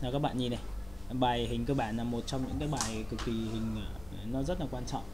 là các bạn nhìn này. Bài hình cơ bản là một trong những cái bài cực kỳ hình ờ, nó rất là quan trọng.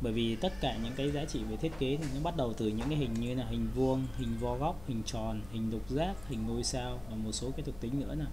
Bởi vì tất cả những cái giá trị về thiết kế thì nó bắt đầu từ những cái hình như là hình vuông, hình vo góc, hình tròn, hình lục giác, hình ngôi sao và một số cái thực tính nữa là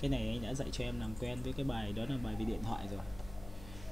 cái này anh đã dạy cho em làm quen với cái bài, đó là bài về điện thoại rồi.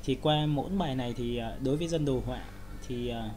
Thì qua mỗi bài này thì ờ, đối với dân đồ họa thì ờ,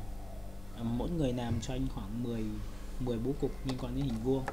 mỗi người làm cho anh khoảng 10 10 bố cục liên quan đến hình vuông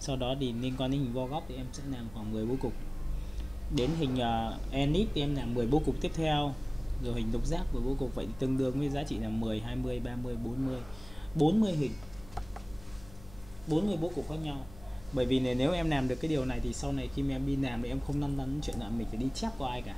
sau đó thì liên quan đến hình vo góc thì em sẽ làm khoảng 10 bố cục. Đến hình à, uh, enit thì em làm 10 bố cục tiếp theo. Rồi hình độc giác của bố cục vậy tương đương với giá trị là 10 20 30 40 40 hình. 40 bố cục khác nhau. Bởi vì này, nếu em làm được cái điều này thì sau này khi mà em đi làm thì em không lăn tăn chuyện là mình phải đi chép của ai cả.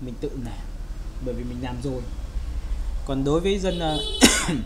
Mình tự làm. Bởi vì mình làm rồi. Còn đối với dân uh,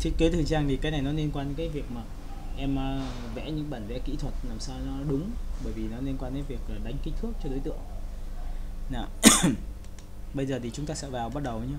thiết kế thời trang thì cái này nó liên quan đến cái việc mà em ờ, vẽ những bản vẽ kỹ thuật làm sao nó đúng bởi vì nó liên quan đến việc đánh kích thước cho đối tượng. Nào bây giờ thì chúng ta sẽ vào bắt đầu nhé.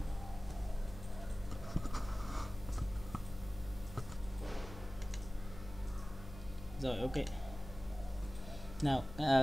Rồi ok. Nào à,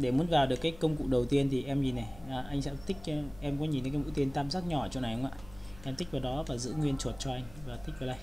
để muốn vào được cái công cụ đầu tiên thì em nhìn này à, anh sẽ tích cho em có nhìn thấy cái mũi tên tam giác nhỏ chỗ này không ạ? Em tích vào đó và giữ nguyên chuột cho anh và tích vào đây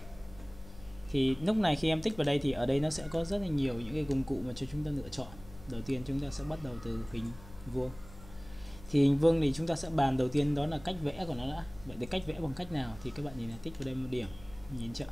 thì lúc này khi em tích vào đây thì ở đây nó sẽ có rất là nhiều những cái công cụ mà cho chúng ta lựa chọn. Đầu tiên chúng ta sẽ bắt đầu từ hình vuông. Thì hình vuông thì chúng ta sẽ bàn đầu tiên đó là cách vẽ của nó đã. Vậy thì cách vẽ bằng cách nào thì các bạn nhìn là tích vào đây một điểm, nhìn chưa?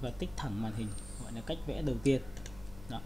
Và tích thẳng màn hình, gọi là cách vẽ đầu tiên. Đó.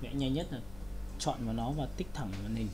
Vẽ nhanh nhất là chọn vào nó và tích thẳng màn hình.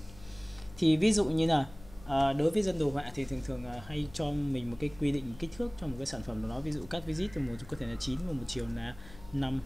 Thì ví dụ như là à, đối với dân đồ họa thì thường thường à, hay cho mình một cái quy định kích thước cho một cái sản phẩm của nó ví dụ cắt visit thì một có thể là 9 và một chiều là 5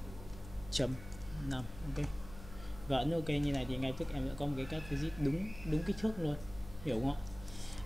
chấm 5 ok. Và ấn ok như này thì ngay tức em đã có một cái cắt visit đúng đúng kích thước luôn hiểu không ạ?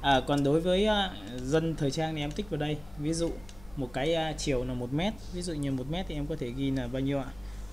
À, còn đối với à, dân thời trang thì em tích vào đây. Ví dụ một cái à, chiều là một mét ví dụ như một mét thì em có thể ghi là bao nhiêu ạ?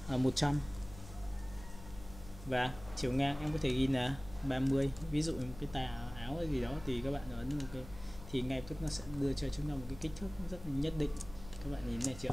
À, 100 và chiều ngang em có thể ghi là 30 ví dụ một cái tà áo hay gì đó thì các bạn ấn ok thì ngay tức nó sẽ đưa cho chúng ta một cái kích thước rất là nhất định. Các bạn nhìn này chưa?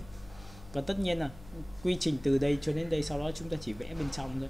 Còn tất nhiên là quy trình từ đây cho đến đây, sau đó chúng ta chỉ vẽ bên trong thôi.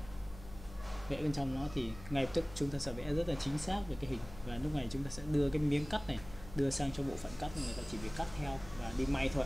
Vẽ bên trong nó thì ngay tức chúng ta sẽ vẽ rất là chính xác về cái hình. Và lúc này chúng ta sẽ đưa cái miếng cắt này, đưa sang cho bộ phận cắt người ta chỉ việc cắt theo và đi may thôi.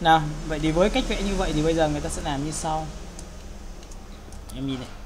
Nào, vậy thì với cách vẽ như vậy thì bây giờ người ta sẽ làm như sau. Em nhìn này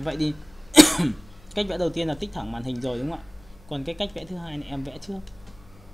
vậy thì cách vẽ đầu tiên là tích thẳng màn hình rồi, đúng không ạ? Còn cái cách vẽ thứ hai này, em vẽ trước.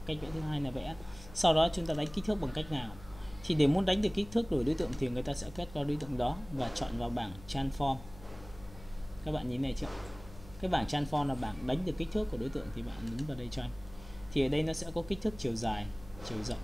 Cách vẽ thứ hai là vẽ. Sau đó chúng ta đánh kích thước bằng cách nào? Thì để muốn đánh được kích thước đổi đối tượng thì người ta sẽ quét vào đối tượng đó và chọn vào bảng transform các bạn nhìn này chưa? Cái bảng transform là bảng đánh được kích thước của đối tượng thì bạn nhấn vào đây cho anh thì ở đây nó sẽ có kích thước chiều dài, chiều rộng.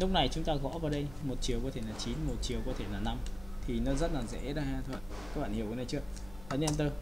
Lúc này chúng ta gõ vào đây, một chiều có thể là 9 một chiều có thể là 5 thì nó rất là dễ ra thôi, các bạn hiểu cái này chưa? Ấn enter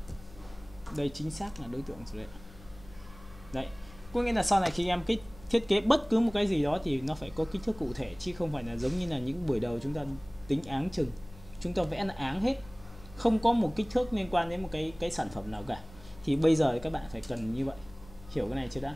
đây chính xác là đối tượng rồi đấy. Đấy, có nghĩa là sau này khi em kích, thiết kế bất cứ một cái gì đó thì nó phải có kích thước cụ thể, chứ không phải là giống như là những buổi đầu chúng ta tính áng chừng. Chúng ta vẽ là áng hết. Không có một kích thước liên quan đến một cái cái sản phẩm nào cả. Thì bây giờ các bạn phải cần như vậy. Hiểu cái này chưa đã?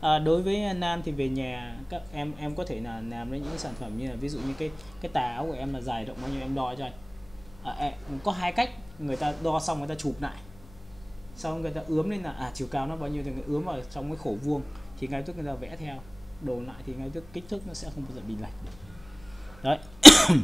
À, đối với nam thì về nhà các em em có thể là làm đến những sản phẩm như là ví dụ như cái cái tà áo của em là dài rộng bao nhiêu em đo cho anh. À, em, có hai cách người ta đo xong người ta chụp lại. Sau người ta ướm lên là à chiều cao nó bao nhiêu thì người ướm vào trong cái khổ vuông thì ngay tức người ta vẽ theo. Đồ lại thì ngay tức kích thước nó sẽ không bao giờ bị lệch đấy.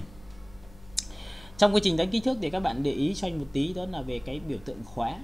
Trong quá trình đánh kích thước thì các bạn để ý cho anh một tí đó là về cái biểu tượng khóa.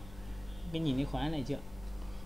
Cái nhìn cái khóa này chưa?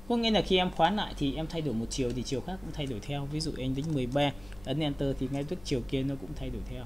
Có nghĩa là khi em khóa lại thì em thay đổi một chiều thì chiều khác cũng thay đổi theo. Ví dụ anh tính 13 ấn enter thì ngay tức chiều kia nó cũng thay đổi theo.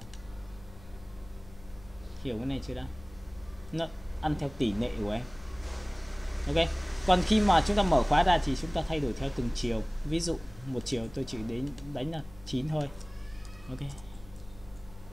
Hiểu cái này chưa đã? Nó ăn theo tỷ lệ của em. Ok, còn khi mà chúng ta mở khóa ra thì chúng ta thay đổi theo từng chiều. Ví dụ, một chiều tôi chỉ đến, đánh là 9 thôi. Ok.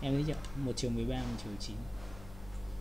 Em thấy chưa một chiều 13 một chiều 9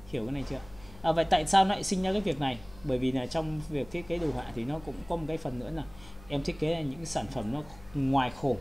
hiểu cái này chưa? À, vậy tại sao lại sinh ra cái việc này? Bởi vì là trong việc thiết kế đồ họa thì nó cũng có một cái phần nữa là em thiết kế là những sản phẩm nó ngoài khổ.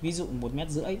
Ví dụ một mét rưỡi.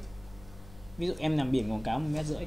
Ví dụ em làm biển quảng cáo một mét rưỡi.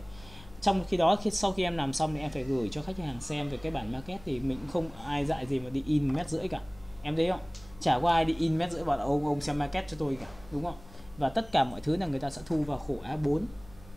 Trong khi đó khi sau khi em làm xong thì em phải gửi cho khách hàng xem về cái bản market thì mình cũng không ai dạy gì mà đi in mét rưỡi cả. Em thấy không? Chả có ai đi in mét rưỡi bảo là ông ông xem market cho tôi cả đúng không? Và tất cả mọi thứ là người ta sẽ thu vào khổ A4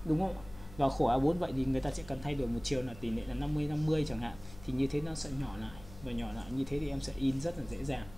đúng không và khổ A4 vậy thì người ta sẽ cần thay đổi một chiều là tỷ lệ là 50 50 chẳng hạn. Thì như thế nó sẽ nhỏ lại. Và nhỏ lại như thế thì em sẽ in rất là dễ dàng.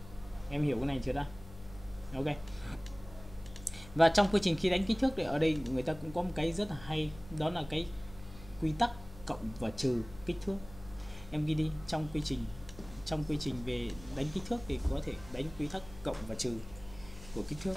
Em hiểu cái này chưa đã ok. Và trong quy trình khi đánh kích thước thì ở đây người ta cũng có một cái rất là hay. Đó là cái quy tắc cộng và trừ kích thước. Em ghi đi, trong quy trình, trong quy trình về đánh kích thước thì có thể đánh quy tắc cộng và trừ của kích thước.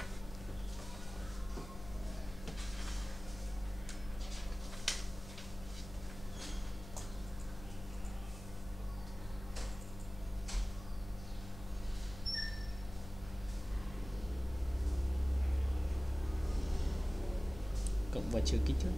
Cộng và trừ kích thước.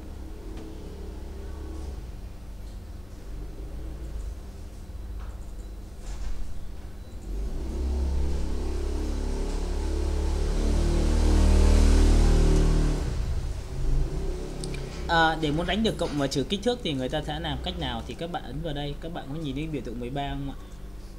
À, để muốn đánh được cộng và trừ kích thước thì người ta sẽ làm cách nào? Thì các bạn ấn vào đây. Các bạn có nhìn thấy biểu tượng 13 không ạ?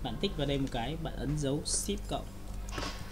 Bạn tích vào đây một cái bạn ấn dấu ship cộng.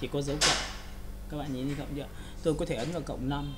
Thì có dấu cộng. Các bạn nhìn thấy cộng chưa? Tôi có thể ấn vào cộng 5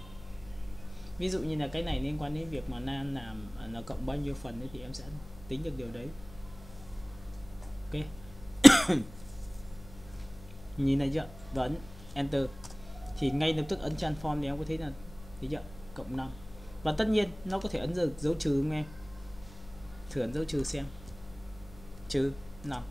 ví dụ như là cái này liên quan đến việc mà nan làm à, nó cộng bao nhiêu phần thì em sẽ tính được điều đấy. Ok. Nhìn này chưa? Và ấn, enter. Thì ngay lập tức ấn transform thì em có thấy là, thấy chưa? Cộng 5 và tất nhiên, nó có thể ấn được dấu trừ không em? Thử ấn dấu trừ xem. Trừ 5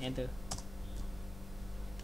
enter.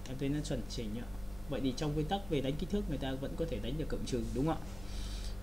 Em thấy nó chuẩn chỉnh nhá vậy thì trong quy tắc về đánh kích thước, người ta vẫn có thể đánh được cộng trừ, đúng không ạ?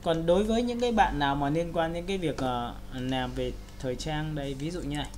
Còn đối với những cái bạn nào mà liên quan đến cái việc uh, làm về thời trang đây ví dụ như này.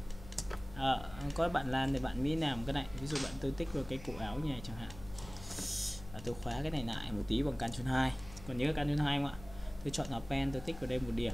À, có bạn làm thì bạn Mỹ làm cái này ví dụ bạn tôi tích vào cái cổ áo như này chẳng hạn. À, tôi khóa cái này lại một tí bằng Ctrl 2 còn nhớ Ctrl 2 không ạ? Tôi chọn là pen tôi tích vào đây một điểm.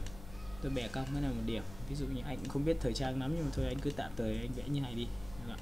Tôi bẻ cong cái này một điểm. Ví dụ như anh cũng không biết thời trang lắm nhưng mà thôi anh cứ tạm thời anh vẽ như này đi.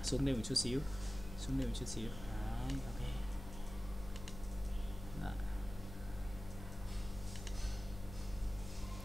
Xuống đây một chút xíu. Xuống đây một chút xíu. Đấy, ok.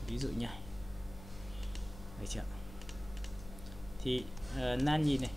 Ví dụ như này được chưa? Thì uh, nan nhìn này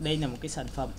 đây là một cái sản phẩm.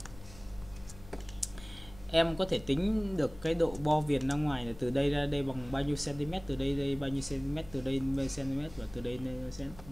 Em có thể tính được cái độ bo viền ra ngoài là từ đây ra đây bằng bao nhiêu cm từ đây đây bao nhiêu cm từ đây bao nhiêu cm và từ đây nó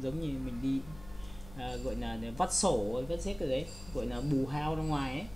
giống như mình đi à, gọi là vắt sổ vắt xếp cái đấy gọi là bù hao ra ngoài ấy.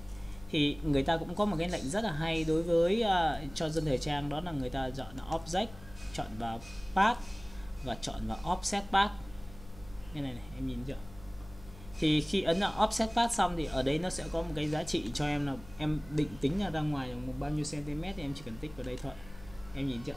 Thì người ta cũng có một cái lệnh rất là hay đối với uh, cho dân thời trang đó là người ta chọn là object chọn vào path và chọn vào offset path. Như này này em nhìn chưa? Thì khi ấn vào offset path xong thì ở đây nó sẽ có một cái giá trị cho em là em định tính là ra ngoài một bao nhiêu cm thì em chỉ cần tích vào đây thôi. Em nhìn chưa?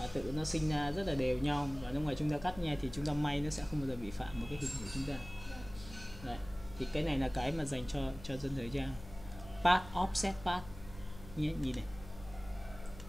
À, tự nó sinh ra rất là đều nhau. Và nếu ngoài chúng ta cắt nha thì chúng ta may nó sẽ không bao giờ bị phạm một cái hình của chúng ta. Đấy. thì cái này là cái mà dành cho cho dân thời trang path offset path. Nhé nhìn này.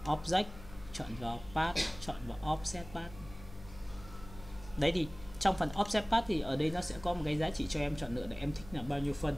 Object chọn vào path chọn vào offset path đấy thì trong phần offset path thì ở đây nó sẽ có một cái giá trị cho em chọn lựa để em thích là bao nhiêu phân.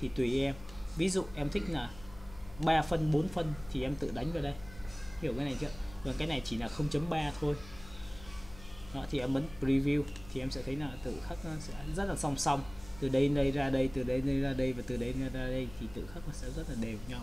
Thì tùy em. Ví dụ em thích là 3 phân 4 phân thì em tự đánh vào đây. Hiểu cái này chưa? Còn cái này chỉ là 0.3 thôi. Đó, thì em bấm preview thì em sẽ thấy là tự khắc nó sẽ rất là song song. Từ đây đây ra đây, từ đây đây ra đây và từ đây ra đây thì tự khắc nó sẽ rất là đều nhau.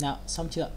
Nào xong chưa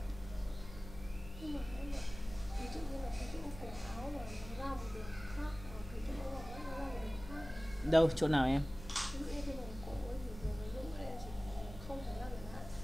đâu chỗ nào em?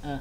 À.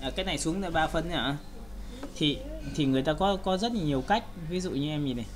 à, cái này xuống là ba phân nhá thì thì người ta có có rất nhiều cách. Ví dụ như em nhìn này.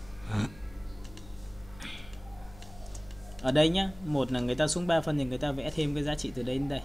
Ở đây nhá một là người ta xuống 3 phân thì người ta vẽ thêm cái giá trị từ đây đến đây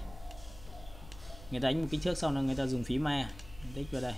người ta đánh một kích thước xong là người ta dùng phí ma à? tích vào đây.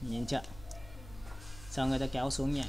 Nhìn chậm sau người ta kéo xuống nhẹ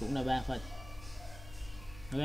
cũng là ba phần. Ok.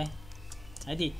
Đấy thì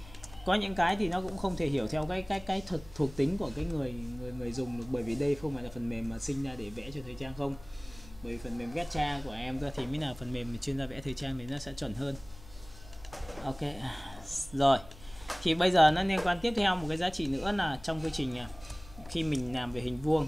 có những cái thì nó cũng không thể hiểu theo cái cái cái thực thuộc tính của cái người người người dùng được, bởi vì đây không phải là phần mềm mà sinh ra để vẽ cho thời trang không? Bởi vì phần mềm Getcha của em ra thì mới là phần mềm chuyên gia vẽ thời trang thì nó sẽ chuẩn hơn. Ok. Rồi thì bây giờ nó liên quan tiếp theo một cái giá trị nữa là trong quy trình à, khi mình làm về hình vuông.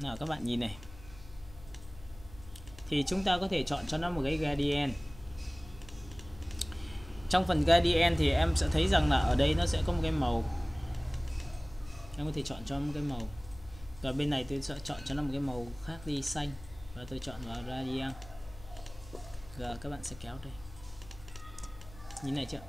Nào, các bạn nhìn này. Thì chúng ta có thể chọn cho nó một cái gradient. Trong phần gradient thì em sẽ thấy rằng là ở đây nó sẽ có một cái màu. Em có thể chọn cho một cái màu. Và bên này tôi sẽ chọn cho nó một cái màu khác đi, xanh. Và tôi chọn vào gradient rồi các bạn sẽ kéo đây. Như này chưa?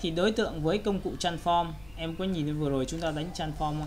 Thì đối tượng với công cụ transform em có nhìn vừa rồi chúng ta đánh transform không?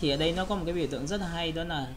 thì ở đây nó có một cái biểu tượng rất hay, đó là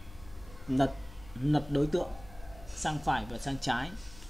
lật lật đối tượng sang phải và sang trái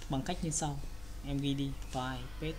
bằng cách như sau. Em ghi đi, file, paste.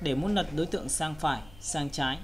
Để muốn lật đối tượng sang phải, sang trái,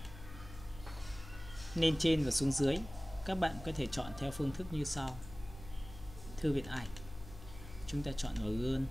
lên trên và xuống dưới, các bạn có thể chọn theo phương thức như sau. Thư viện ảnh. Chúng ta chọn vào gương.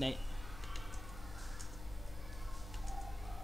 Đây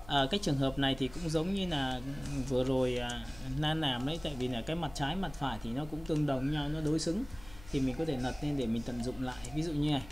à, cái trường hợp này thì cũng giống như là vừa rồi à, nan làm đấy tại vì là cái mặt trái mặt phải thì nó cũng tương đồng nhau nó đối xứng. Thì mình có thể lật lên để mình tận dụng lại. Ví dụ như này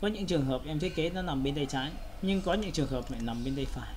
có những trường hợp em thiết kế nó nằm bên tay trái nhưng có những trường hợp lại nằm bên tay phải.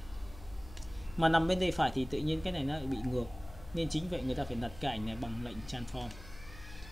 Mà nằm bên tay phải thì tự nhiên cái này nó lại bị ngược nên chính vậy người ta phải đặt cái ảnh này bằng lệnh transform.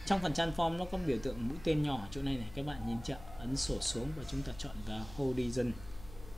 Trong phần transform nó có biểu tượng mũi tên nhỏ chỗ này này các bạn nhìn chậm ấn sổ xuống và chúng ta chọn vào horizon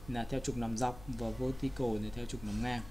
là theo trục nằm dọc và vertical là theo trục nằm ngang.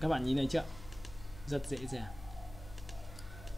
Các bạn nhìn thấy chưa? Rất dễ dàng.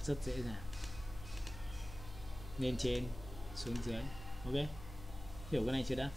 Rất dễ dàng. Lên trên xuống dưới. Ok? Hiểu cái này chưa đã?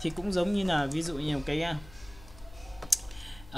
Thì cũng giống như là ví dụ như một cái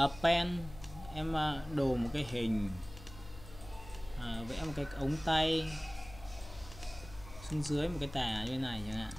uh, pen em uh, đồ một cái hình uh, vẽ một cái ống tay xuống dưới một cái tà như này chẳng hạn.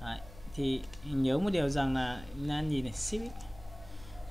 Đấy. thì nhớ một điều rằng là nan nhìn này ship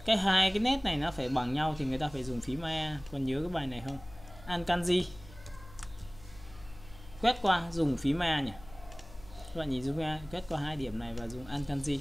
cái hai cái nét này nó phải bằng nhau thì người ta phải dùng phím E còn nhớ cái bài này không? An kanji quét qua, dùng phím E nhỉ? Các bạn nhìn dùng E quét qua hai điểm này và dùng an kanji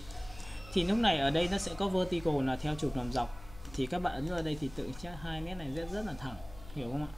thì lúc này ở đây nó sẽ có vertical là theo trục làm dọc. Thì các bạn ấn vào đây thì tự chắc hai nét này rất rất là thẳng, hiểu không ạ?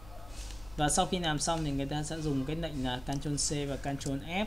Và sau khi làm xong thì người ta sẽ dùng cái lệnh là Ctrl C và Ctrl F.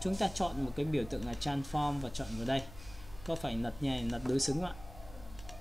Chúng ta chọn một cái biểu tượng là transform và chọn vào đây. Có phải lật nhảy lật đối xứng không ạ?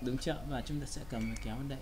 Đúng chưa? Và chúng ta sẽ cầm và kéo vào đây.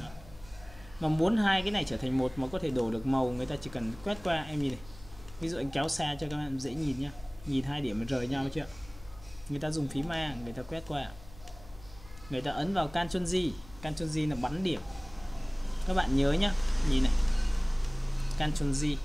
Đó. mà muốn hai cái này trở thành một mà có thể đổ được màu, người ta chỉ cần quét qua, em nhìn này. Ví dụ anh kéo xa cho các bạn dễ nhìn nhá. Nhìn hai điểm rời nhau chưa? Người ta dùng phím A, người ta quét qua. Người ta ấn vào Ctrl Z Ctrl Z là bắn điểm các bạn nhớ nhá. Nhìn này. Ctrl di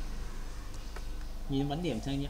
nhìn bắn điểm sang nhá.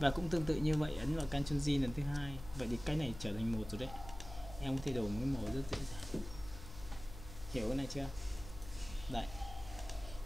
Và cũng tương tự như vậy, ấn vào Ctrl di lần thứ hai. Vậy thì cái này trở thành một rồi đấy. Em có thể đổi một màu rất dễ dàng. Hiểu cái này chưa? Đấy.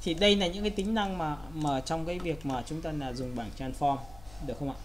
Thì đây là những cái tính năng mà mà trong cái việc mà chúng ta là dùng bảng transform. Được không ạ?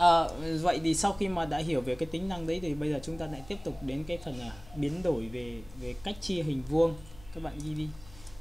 À, vậy thì sau khi mà đã hiểu về cái tính năng đấy thì bây giờ chúng ta lại tiếp tục đến cái phần là biến đổi về về cách chia hình vuông. Các bạn ghi đi.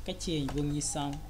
Cách chia hình vuông như sau.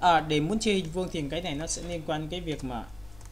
À, để muốn chia hình vuông thì cái này nó sẽ liên quan cái việc mà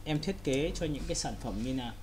em thiết kế cho những cái sản phẩm như là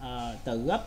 à, tờ gấp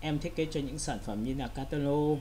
em thiết kế cho những sản phẩm như là catalog.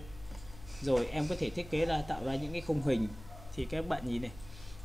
Rồi em có thể thiết kế là tạo ra những cái khung hình. Thì các bạn nhìn này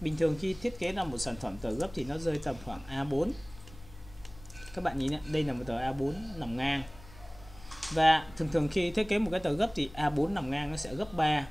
bình thường khi thiết kế ra một sản phẩm tờ gấp thì nó rơi tầm khoảng A4 các bạn nhìn này, đây là một tờ A4 nằm ngang. Và thường thường khi thiết kế một cái tờ gấp thì A4 nằm ngang nó sẽ gấp 3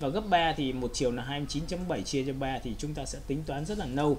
và gấp 3 thì một chiều là 29.7 chia cho 3 thì chúng ta sẽ tính toán rất là lâu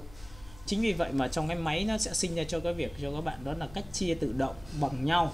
chính vì vậy mà trong cái máy nó sẽ sinh ra cho cái việc cho các bạn đó là cách chia tự động bằng nhau.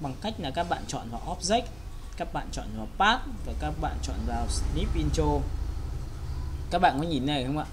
Bằng cách là các bạn chọn vào object các bạn chọn vào path và các bạn chọn vào snip intro. Các bạn có nhìn này không ạ?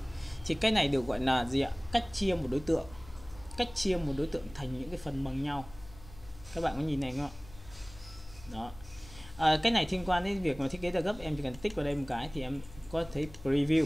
Thì cái này được gọi là gì ạ? Cách chia một đối tượng. Cách chia một đối tượng thành những cái phần bằng nhau. Các bạn có nhìn này không ạ? Đó. À, cái này liên quan đến việc mà thiết kế tờ gấp em chỉ cần tích vào đây một cái thì em có thấy preview.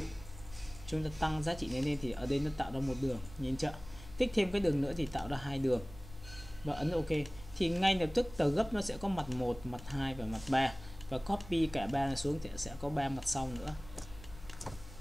Chúng ta tăng giá trị lên lên thì ở đây nó tạo ra một đường. Nhìn chưa? Tích thêm cái đường nữa thì tạo ra hai đường. Và ấn ok. Thì ngay lập tức tờ gấp nó sẽ có mặt 1 mặt 2 và mặt 3 và copy cả ba xuống thì sẽ có ba mặt sau nữa.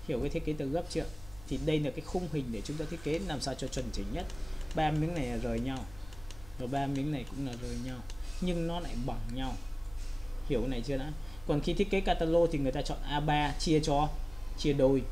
Hiểu cái thiết kế tờ gấp chưa? Thì đây là cái khung hình để chúng ta thiết kế làm sao cho chuẩn chỉnh nhất. Ba miếng này là rời nhau và ba miếng này cũng là rời nhau nhưng nó lại bằng nhau. Hiểu cái này chưa đã? Còn khi thiết kế catalog thì người ta chọn A3 chia cho chia đôi.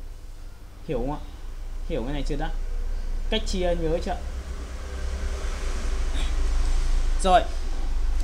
Hiểu không ạ? Hiểu cái này chưa đã? Cách chia nhớ chưa rồi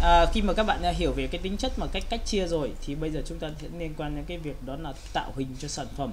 à, khi mà các bạn đã hiểu về cái tính chất mà cách cách chia rồi thì bây giờ chúng ta sẽ liên quan đến cái việc đó là tạo hình cho sản phẩm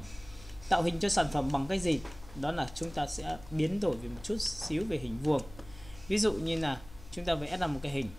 tạo hình cho sản phẩm bằng cái gì? Đó là chúng ta sẽ biến đổi về một chút xíu về hình vuông. Ví dụ như là chúng ta vẽ ra một cái hình.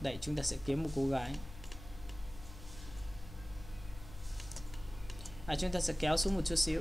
Đây chúng ta sẽ kiếm một cô gái. À, chúng ta sẽ kéo xuống một chút xíu.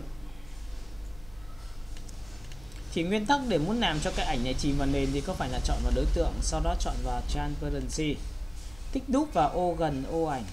Thì nguyên tắc để muốn làm cho cái ảnh này chìm vào nền thì có phải là chọn vào đối tượng sau đó chọn vào transparency. Tích đúc vào ô gần ô ảnh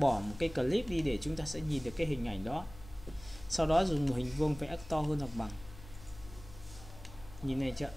bỏ một cái clip đi để chúng ta sẽ nhìn được cái hình ảnh đó. Sau đó dùng một hình vuông vẽ to hơn hoặc bằng. Nhìn này chưa?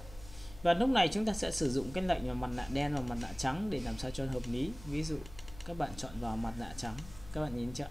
Và lúc này chúng ta sẽ sử dụng cái lệnh là mặt nạ đen và mặt nạ trắng để làm sao cho hợp lý. Ví dụ, các bạn chọn vào mặt nạ trắng. Các bạn nhìn chưa?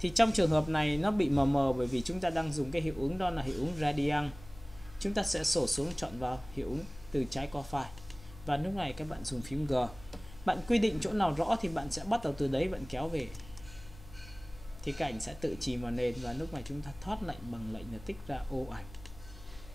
Thì trong trường hợp này nó bị mờ mờ bởi vì chúng ta đang dùng cái hiệu ứng đó là hiệu ứng radian. Chúng ta sẽ sổ xuống chọn vào hiệu ứng từ trái qua phải. Và lúc này các bạn dùng phím G bạn quy định chỗ nào rõ thì bạn sẽ bắt đầu từ đấy bạn kéo về. Thì cái ảnh sẽ tự chìm vào nền và lúc mà chúng ta thoát lệnh bằng lệnh là tích ra ô ảnh.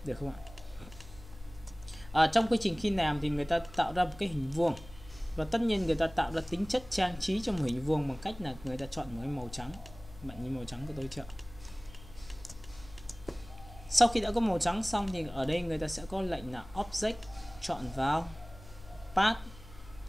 Được không ạ? À, trong quy trình khi làm thì người ta tạo ra một cái hình vuông. Và tất nhiên người ta tạo ra tính chất trang trí trong hình vuông bằng cách là người ta chọn một cái màu trắng. Bạn nhìn màu trắng của tôi chưa? Sau khi đã có màu trắng xong thì ở đây người ta sẽ có lệnh là object chọn vào path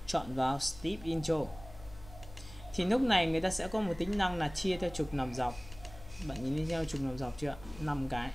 chọn vào steep intro thì lúc này người ta sẽ có một tính năng là chia theo trục nằm dọc. Bạn nhìn theo trục nằm dọc chưa? 5 cái.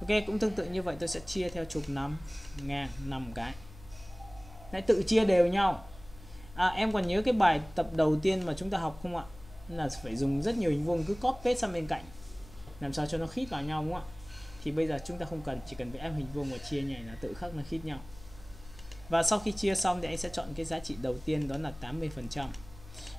Ok cũng tương tự như vậy tôi sẽ chia theo trục nằm ngang 5 cái. Hãy tự chia đều nhau. À, em còn nhớ cái bài tập đầu tiên mà chúng ta học không ạ? Là phải dùng rất nhiều hình vuông cứ copy paste sang bên cạnh. Làm sao cho nó khít vào nhau đúng không ạ? Thì bây giờ chúng ta không cần chỉ cần vẽ hình vuông và chia nhảy là tự khắc nó khít nhau và sau khi chia xong thì anh sẽ chọn cái giá trị đầu tiên, đó là 80 phần trăm.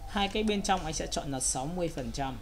Hai cái bên trong anh sẽ chọn là 60 phần trăm.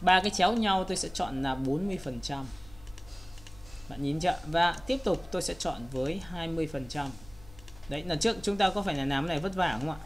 Ba cái chéo nhau tôi sẽ chọn là 40 phần trăm. Bạn nhìn chưa? Và tiếp tục tôi sẽ chọn với 20 phần trăm. Đấy, lần trước chúng ta có phải là làm này vất vả không ạ?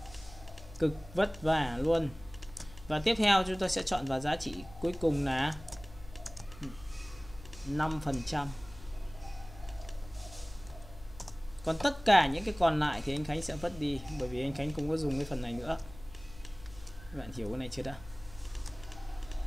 Cực vất vả luôn. Và tiếp theo chúng tôi sẽ chọn vào giá trị cuối cùng là 5% còn tất cả những cái còn lại thì anh Khánh sẽ vứt đi bởi vì anh Khánh không có dùng cái phần này nữa. Các bạn hiểu cái này chưa đã?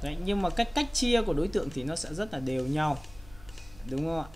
Đấy, nhưng mà cách cách chia của đối tượng thì nó sẽ rất là đều nhau. Đúng không ạ?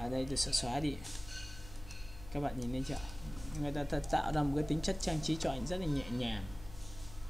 Ở đây tôi sẽ xóa đi. Các bạn nhìn lên chưa? Người ta tạo ra một cái tính chất trang trí cho ảnh rất là nhẹ nhàng.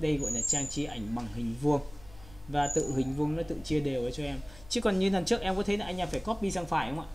Đây gọi là trang trí ảnh bằng hình vuông. Và tự hình vuông nó tự chia đều cho em. Chứ còn như lần trước em có thấy là anh em phải copy sang phải không ạ?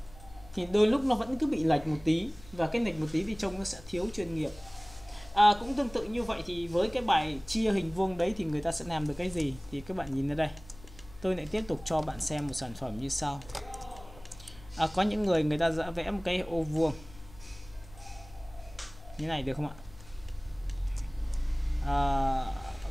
Thì đôi lúc nó vẫn cứ bị lệch một tí và cái lệch một tí thì trông nó sẽ thiếu chuyên nghiệp. À, cũng tương tự như vậy thì với cái bài chia hình vuông đấy thì người ta sẽ làm được cái gì? Thì các bạn nhìn ở đây. Tôi lại tiếp tục cho bạn xem một sản phẩm như sau. À, có những người người ta đã vẽ một cái ô vuông. Như này được không ạ? À,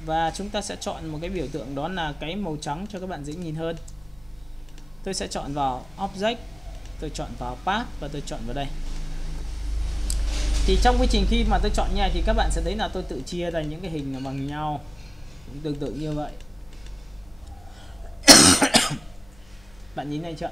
và chúng ta sẽ chọn một cái biểu tượng đó là cái màu trắng cho các bạn dễ nhìn hơn. Tôi sẽ chọn vào object tôi chọn vào path và tôi chọn vào đây. Thì trong quy trình khi mà tôi chọn như này thì các bạn sẽ thấy là tôi tự chia ra những cái hình bằng nhau. Cũng tương tự như vậy. Bạn nhìn này chưa?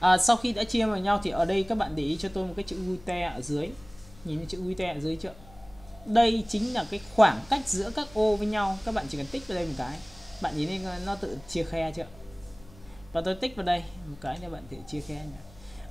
À, sau khi đã chia vào nhau thì ở đây các bạn để ý cho tôi một cái chữ te ở dưới. Nhìn chữ chữ te ở dưới chưa? Đây chính là cái khoảng cách giữa các ô với nhau. Các bạn chỉ cần tích vào đây một cái. Bạn nhìn thấy nó tự chia khe chưa? Và tôi tích vào đây một cái để bạn thể chia khe nhỉ.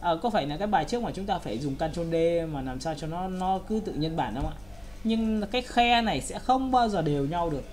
À, có phải là cái bài trước mà chúng ta phải dùng Ctrl D mà làm sao cho nó nó cứ tự nhân bản không ạ? Nhưng cái khe này sẽ không bao giờ đều nhau được.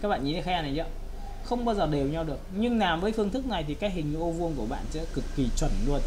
Các bạn nhìn cái khe này chưa? Không bao giờ đều nhau được. Nhưng làm với phương thức này thì cái hình ô vuông của bạn sẽ cực kỳ chuẩn luôn.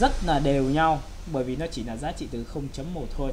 Rất là đều nhau bởi vì nó chỉ là giá trị từ 0.1 thôi.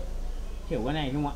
Hiểu cái này không ạ?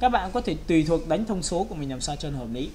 Các bạn có thể tùy thuộc đánh thông số của mình làm sao cho hợp lý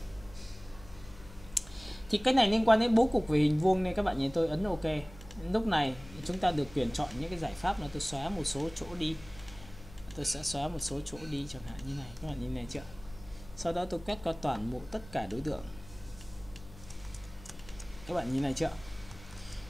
thì cái này liên quan đến bố cục về hình vuông nên các bạn nhìn tôi ấn ok. Lúc này chúng ta được quyền chọn những cái giải pháp là tôi xóa một số chỗ đi. Tôi sẽ xóa một số chỗ đi chẳng hạn như này. Các bạn nhìn này chưa? Sau đó tôi quét qua toàn bộ tất cả đối tượng. Các bạn nhìn này chưa?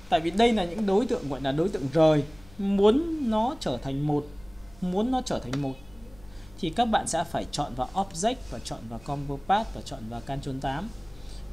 Tại vì đây là những đối tượng gọi là đối tượng rời. Muốn nó trở thành một, muốn nó trở thành một, thì các bạn sẽ phải chọn vào object và chọn vào combo path và chọn vào control 8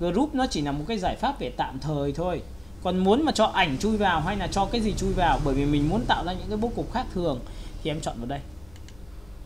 group nó chỉ là một cái giải pháp về tạm thời thôi. Còn muốn mà cho ảnh chui vào hay là cho cái gì chui vào bởi vì mình muốn tạo ra những cái bố cục khác thường thì em chọn vào đây.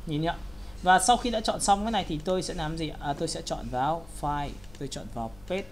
Nhìn nhá. Và sau khi đã chọn xong cái này thì tôi sẽ làm gì à, tôi sẽ chọn vào file tôi chọn vào page.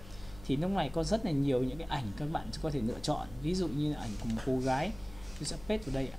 Thì lúc này có rất là nhiều những cái ảnh các bạn có thể lựa chọn. Ví dụ như là ảnh của một cô gái tôi sẽ paste vào đây ạ.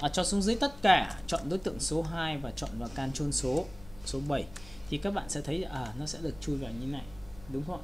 À, cho xuống dưới tất cả chọn đối tượng số 2 và chọn vào can chôn số số 7 thì các bạn sẽ thấy à nó sẽ được chui vào như này đúng không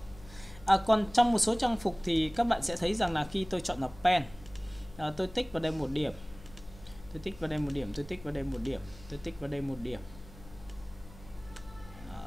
à, còn trong một số trang phục thì các bạn sẽ thấy rằng là khi tôi chọn là pen à, tôi tích vào đây một điểm tôi tích vào đây một điểm tôi tích vào đây một điểm tôi tích vào đây một điểm à,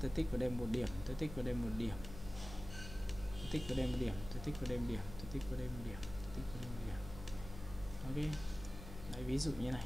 tôi tích vào đây một điểm tôi tích vào đây một điểm tôi tích vào đây một điểm tôi tích vào đây một điểm tôi tích vào đây một điểm tôi tích vào đây một điểm ok Đấy, ví dụ như này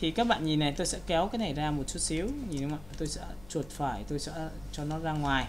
thì các bạn nhìn này tôi sẽ kéo cái này ra một chút xíu nhìn không ạ? Tôi sẽ chuột phải tôi sẽ cho nó ra ngoài.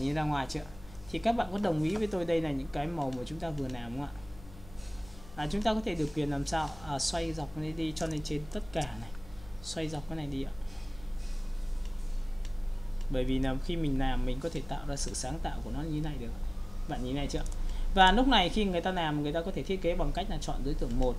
Nhìn ra ngoài chưa? Thì các bạn có đồng ý với tôi đây là những cái màu mà chúng ta vừa làm không ạ? À, chúng ta có thể điều quyền làm sao? À, xoay dọc cái này đi cho lên trên tất cả này. Xoay dọc cái này đi ạ. Bởi vì là khi mình làm mình có thể tạo ra sự sáng tạo của nó như này được. Bạn nhìn này chưa? Và lúc này khi người ta làm người ta có thể thiết kế bằng cách là chọn đối tượng một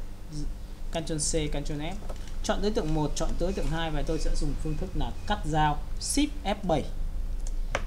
Ctrl C Ctrl F. Chọn đối tượng 1 chọn đối tượng 2 và tôi sẽ dùng phương thức là cắt dao Shift F7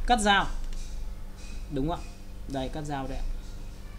cắt dao. Đúng không đây, cắt dao đây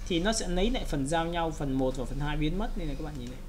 thì nó sẽ lấy lại phần giao nhau, phần 1 và phần 2 biến mất nên là các bạn nhìn này.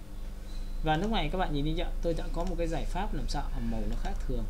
Và lúc này các bạn nhìn đi chưa tôi đã có một cái giải pháp làm sao màu nó khác thường.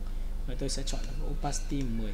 Và tôi sẽ chọn là opacity 10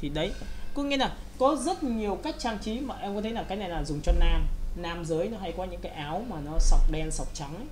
thì đấy, có nghĩa là có rất nhiều cách trang trí mà em có thấy là cái này là dùng cho nam. Nam giới nó hay có những cái áo mà nó sọc đen, sọc trắng ấy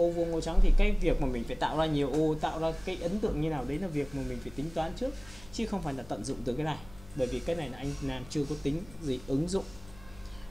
ô vuông ô trắng thì cái việc mà mình phải tạo ra nhiều ô, tạo ra cái ấn tượng như nào đấy là việc mà mình phải tính toán trước, chứ không phải là tận dụng từ cái này. Bởi vì cái này là anh làm chưa có tính gì ứng dụng.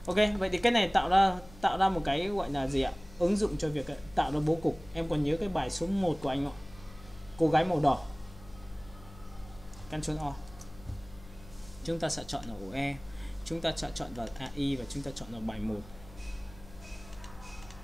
Ok, vậy thì cái này tạo ra tạo ra một cái gọi là gì ạ? Ứng dụng cho việc, tạo ra bố cục. Em còn nhớ cái bài số 1 của anh không cô gái màu đỏ. Ctrl O. Chúng ta sẽ chọn ở ổ E chúng ta sẽ chọn vào AI và chúng ta chọn vào bài 1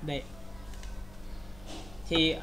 đây thì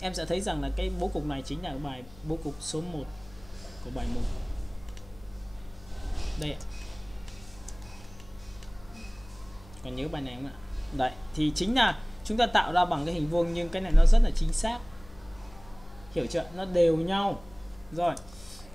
em sẽ thấy rằng là cái bố cục này chính là bài bố cục số 1 của bài 1 đây ạ. Còn nhớ bài này không ạ? Đấy, thì chính là chúng ta tạo ra bằng cái hình vuông nhưng cái này nó rất là chính xác. Hiểu chưa? Nó đều nhau. Rồi,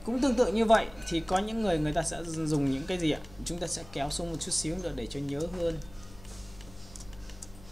cũng tương tự như vậy thì có những người người ta sẽ dùng những cái gì ạ? Chúng ta sẽ kéo xuống một chút xíu nữa để cho nhớ hơn.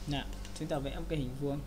Nào, chúng ta vẽ một cái hình vuông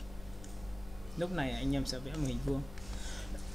lúc này anh em sẽ vẽ một hình vuông.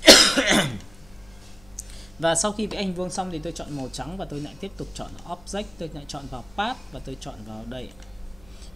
Và sau khi vẽ hình vuông xong thì tôi chọn màu trắng và tôi lại tiếp tục chọn object. Tôi lại chọn vào path và tôi chọn vào đây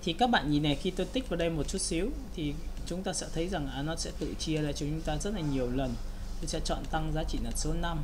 thì các bạn nhìn này khi tôi tích vào đây một chút xíu thì chúng ta sẽ thấy rằng à, nó sẽ tự chia ra cho chúng ta rất là nhiều lần. Tôi sẽ chọn tăng giá trị là số 5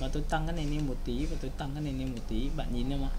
và tôi tăng cái này lên một tí và tôi tăng cái này lên một tí. Bạn nhìn không ạ?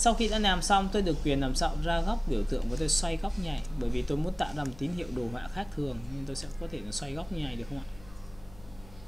Sau khi đã làm xong, tôi được quyền làm sao ra góc biểu tượng và tôi xoay góc nhảy. Bởi vì tôi muốn tạo ra một tín hiệu đồ họa khác thường nên tôi sẽ có thể là xoay góc nhảy được không ạ?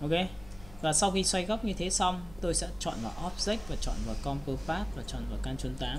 Ok. Và sau khi xoay góc như thế xong, tôi sẽ chọn vào object và chọn vào compo path và chọn vào Ctrl 8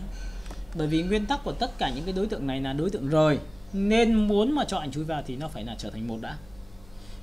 bởi vì nguyên tắc của tất cả những cái đối tượng này là đối tượng rời. Nên muốn mà cho ảnh chui vào thì nó phải là trở thành một đã.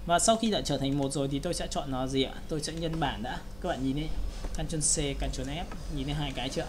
Và sau khi đã trở thành một rồi thì tôi sẽ chọn nó gì ạ? Tôi sẽ nhân bản đã. Các bạn nhìn đi. Ctrl C Ctrl F. Nhìn thấy hai cái chưa?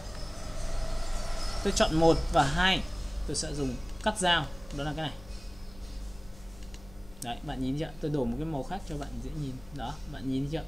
Tôi chọn một và hai. Tôi sẽ dùng cắt dao. Đó là cái này. Đấy, bạn nhìn chưa? Tôi đổ một cái màu khác cho bạn dễ nhìn. Đó, bạn nhìn chưa?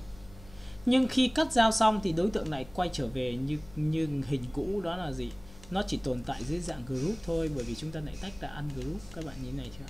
Nhưng khi cắt dao xong thì đối tượng này quay trở về như như hình cũ. Đó là gì? Nó chỉ tồn tại dưới dạng group thôi, bởi vì chúng ta lại tách ra ăn group. Các bạn nhìn này chưa?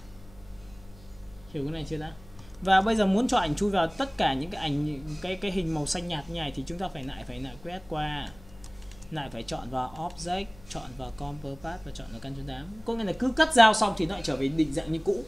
Hiểu cái này chưa đã? Và bây giờ muốn cho ảnh chui vào tất cả những cái ảnh cái cái hình màu xanh nhạt như này thì chúng ta phải lại phải lại quét qua lại phải chọn vào object, chọn vào combo path và chọn vào căn 8 có nghĩa là cứ cắt dao xong thì nó lại trở về định dạng như cũ.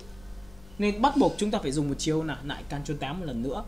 Nên bắt buộc chúng ta phải dùng một chiều là lại Ctrl 8 một lần nữa.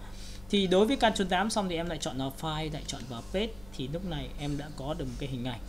Thì đối với Ctrl 8 xong thì em lại chọn vào file, lại chọn vào page. Thì lúc này em đã có được một cái hình ảnh.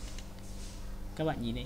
Các bạn nhìn đấy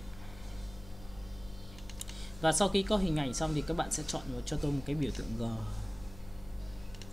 và sau khi có hình ảnh xong thì các bạn sẽ chọn cho tôi một cái biểu tượng G.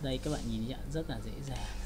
Đây, các bạn nhìn nhận rất là dễ dàng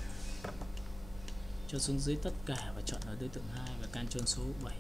cho xuống dưới tất cả và chọn ở đối tượng 2 và can trôn số 7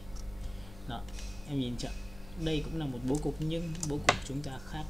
đó em nhìn chậm. đây cũng là một bố cục nhưng bố cục chúng ta khác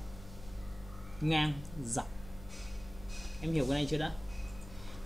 ngang dọc. Em hiểu cái này chưa đã?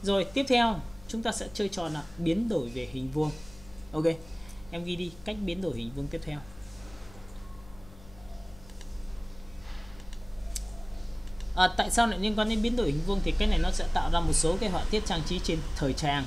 Rồi tiếp theo chúng ta sẽ chơi trò là biến đổi về hình vuông. Ok em ghi đi cách biến đổi hình vuông tiếp theo. À, tại sao lại liên quan đến biến đổi hình vuông? Thì cái này nó sẽ tạo ra một số cái họa tiết trang trí trên thời trang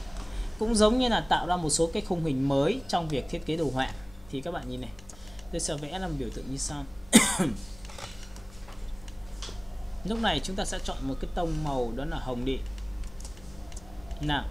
cũng giống như là tạo ra một số cái khung hình mới trong việc thiết kế đồ họa. Thì các bạn nhìn này, tôi sẽ vẽ làm biểu tượng như sau. Lúc này chúng ta sẽ chọn một cái tông màu, đó là hồng điện nào,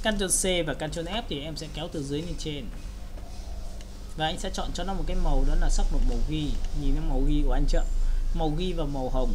Ctrl C và Ctrl F thì em sẽ kéo từ dưới lên trên. Và anh sẽ chọn cho nó một cái màu, đó là sắc độ màu ghi. Nhìn nó màu ghi của anh chưa? Màu ghi và màu hồng.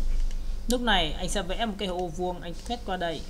Lúc này anh sẽ vẽ một cái ô vuông, anh quét qua đây.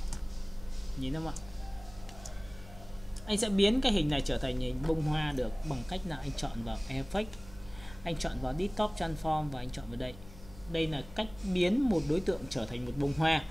Nhìn không ạ? Anh sẽ biến cái hình này trở thành hình bông hoa được bằng cách là anh chọn vào effect. Anh chọn vào desktop transform và anh chọn vào đây. Đây là cách biến một đối tượng trở thành một bông hoa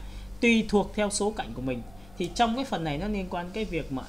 tùy thuộc theo số cạnh của mình. Thì trong cái phần này nó liên quan cái việc mà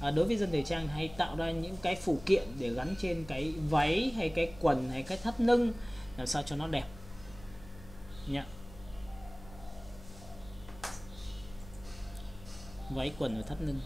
à, đối với dân thời trang hay tạo ra những cái phụ kiện để gắn trên cái váy hay cái quần hay cái thắt lưng làm sao cho nó đẹp. Nhá. Váy quần và thắt lưng.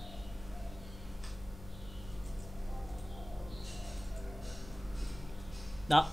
Đó.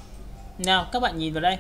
Nào, các bạn nhìn vào đây.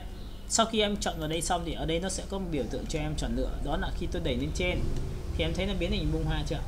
Sau khi em chọn vào đây xong thì ở đây nó sẽ có một biểu tượng cho em chọn lựa. Đó là khi tôi đẩy lên trên, thì em thấy nó biến thành bông hoa chưa?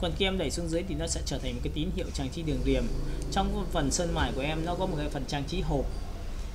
Còn khi em đẩy xuống dưới thì nó sẽ trở thành một cái tín hiệu trang trí đường riềm trong phần sơn mài của em, nó có một cái phần trang trí hộp.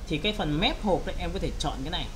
Thì cái phần mép hộp đấy, em có thể chọn cái này.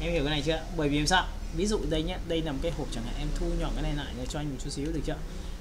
Em hiểu cái này chưa? Bởi vì sao? Ví dụ đây nhé đây là một cái hộp chẳng hạn, em thu nhỏ cái này lại để cho anh một chút xíu được chưa?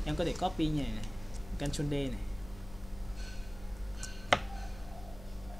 Em có thể copy này này, Ctrl D này.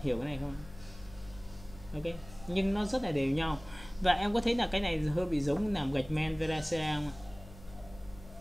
Hiểu cái này không? Ok, nhưng nó rất là đều nhau. Và em có thấy là cái này hơi bị giống làm gạch men Veracea không ạ?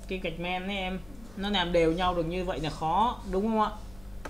Cái gạch men ấy em, nó làm đều nhau được như vậy là khó, đúng không ạ?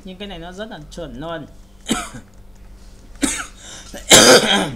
Nhưng cái này nó rất là chuẩn luôn.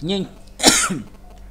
Nhưng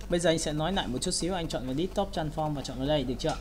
bây giờ anh sẽ nói lại một chút xíu, anh chọn vào desktop transform và chọn vào đây, được chưa?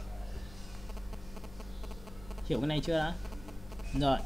Hiểu cái này chưa đã? Rồi.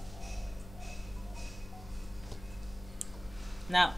Nào.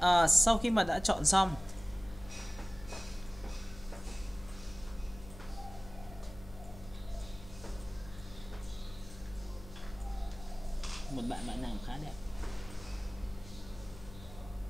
À, sau khi mà đã chọn xong một bạn bạn làm khá đẹp.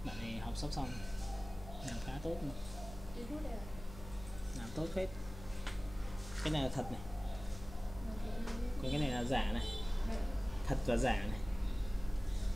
Bạn này học sắp xong làm khá tốt mà. làm tốt hết. Cái này là thật này. Còn cái này là giả này. Thật và giả này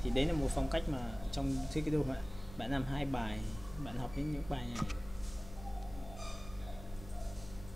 thì đấy là một phong cách mà trong thiết kế đồ họa bạn làm hai bài bạn học đến những bài này.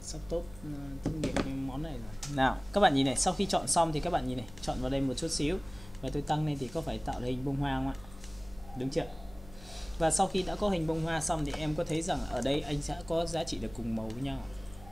Sắp tốt ờ, tốt nghiệp món này rồi. Nào các bạn nhìn này sau khi chọn xong thì các bạn nhìn này chọn vào đây một chút xíu. Và tôi tăng lên thì có phải tạo hình bông hoa không ạ? Đúng chưa? Và sau khi đã có hình bông hoa xong thì em có thấy rằng ở đây anh sẽ có giá trị được cùng màu với nhau.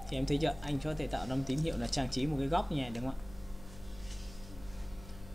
Thì em thấy chưa? Anh có thể tạo ra tín hiệu là trang trí một cái góc như này đúng không ạ?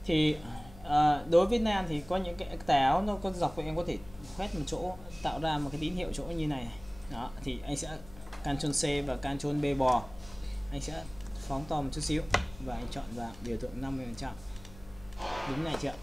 Thì à, đối với nan thì có những cái táo nó có dọc em có thể khoét một chỗ tạo ra một cái tín hiệu chỗ như này. Đó thì anh sẽ Ctrl C và Ctrl B bò. Anh sẽ phóng to một chút xíu và anh chọn vào biểu tượng 50 phần trăm. Đúng này chưa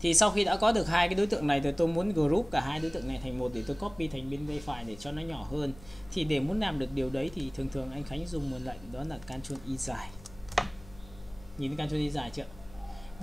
thì sau khi đã có được hai cái đối tượng này thì tôi muốn group cả hai đối tượng này thành một để tôi copy thành bên đây file để cho nó nhỏ hơn. Thì để muốn làm được điều đấy thì thường thường anh Khánh dùng một lệnh đó là Ctrl Y dài. Nhìn Ctrl Y dài chưa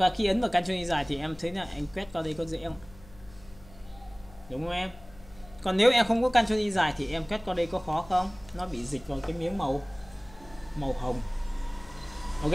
và khi ấn vào Ctrl dài thì em thấy là anh quét qua đây có dễ không? Đúng không em? Còn nếu em không có Ctrl dài thì em quét qua đây có khó không? Nó bị dịch vào cái miếng màu màu hồng. Ok,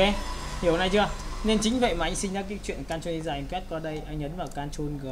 hiểu này chưa? Nên chính vậy mà anh sinh ra cái chuyện Ctrl dài anh quét qua đây, anh nhấn vào Ctrl G,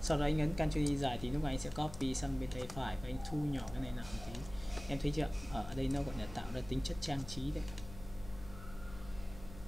sau đó anh nhấn Ctrl dài thì lúc này anh sẽ copy sang bên tay phải và anh thu nhỏ cái này lại tí. Em thấy chưa? Ở đây nó gọi là tạo ra tính chất trang trí đấy.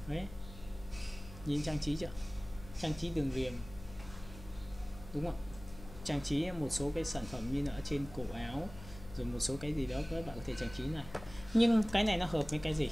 Đấy nhìn trang trí chưa? Trang trí đường viền. Đúng không? Trang trí một số cái sản phẩm như là ở trên cổ áo, rồi một số cái gì đó, các bạn có thể trang trí này. Nhưng cái này nó hợp với cái gì?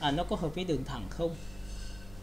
À nó có hợp với đường thẳng không?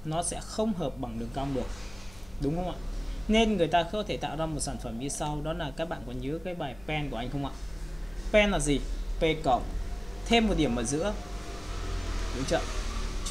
Nó sẽ không hợp bằng đường cong được. Đúng không ạ? Nên người ta có thể tạo ra một sản phẩm như sau, đó là các bạn còn nhớ cái bài pen của anh không ạ? Pen là gì? P cộng. Thêm một điểm ở giữa. Đúng chưa?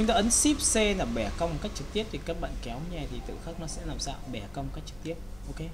Chúng ta ấn shift C là bẻ cong một cách trực tiếp thì các bạn kéo nhẹ thì tự khắc nó sẽ làm sao? Bẻ cong cách trực tiếp ok?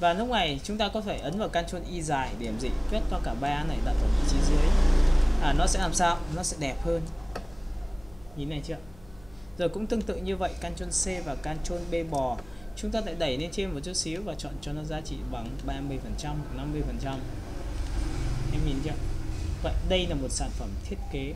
Và lúc này chúng ta có thể ấn vào Ctrl Y dài để làm gì? Quét qua cả ba này đặt ở vị trí dưới. À, nó sẽ làm sao? Nó sẽ đẹp hơn. Nhìn này chưa? Rồi cũng tương tự như vậy Ctrl C và Ctrl B bò. Chúng ta lại đẩy lên trên một chút xíu và chọn cho nó giá trị bằng 30 phần trăm 50 phần trăm. Em nhìn chưa? Vậy đây là một sản phẩm thiết kế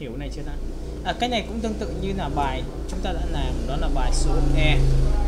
hiểu này chưa ta? À, cái này cũng tương tự như là bài chúng ta đã làm đó là bài số E.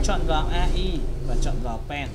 Chọn vào AI và chọn vào pen.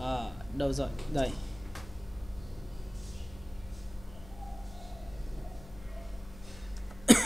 À, đâu rồi? Đây.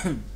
Hmm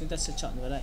chúng ta sẽ chọn vào đây.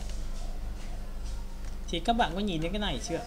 Thì các bạn có nhìn thấy cái này chưa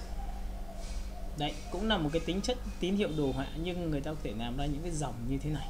đấy cũng là một cái tính chất tín hiệu đồ họa nhưng người ta có thể làm ra những cái dòng như thế này.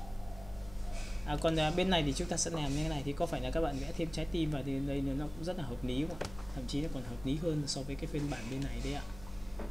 À, còn à, bên này thì chúng ta sẽ làm như thế này thì có phải là các bạn vẽ thêm trái tim vào thì đây nó cũng rất là hợp lý không ạ? Thậm chí nó còn hợp lý hơn so với cái phiên bản bên này đấy ạ.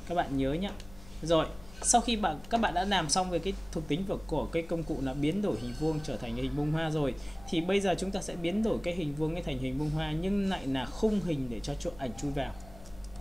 Các bạn nhớ nhá. Rồi sau khi bạn các bạn đã làm xong về cái thuộc tính của, của cái công cụ là biến đổi hình vuông trở thành hình bông hoa rồi thì bây giờ chúng ta sẽ biến đổi cái hình vuông thành hình bông hoa nhưng lại là khung hình để cho chỗ ảnh chui vào.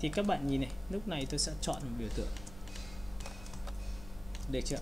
Thì các bạn nhìn này lúc này tôi sẽ chọn một biểu tượng. Được chưa?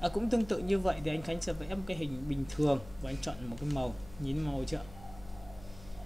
À, cũng tương tự như vậy thì anh Khánh sẽ vẽ một cái hình bình thường và anh chọn một cái màu. Nhìn màu chưa?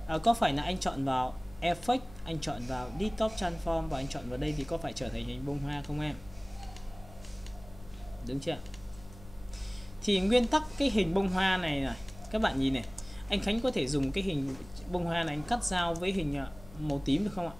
À, có phải là anh chọn vào effect anh chọn vào detox transform và anh chọn vào đây thì có phải trở thành hình bông hoa không em? Đúng chưa? Thì nguyên tắc cái hình bông hoa này này các bạn nhìn này anh Khánh có thể dùng cái hình bông hoa này anh cắt dao với hình à, màu tím được không ạ?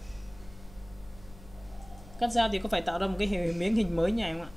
Cắt dao thì có phải tạo ra một cái hình, miếng hình mới nhỉ em ạ?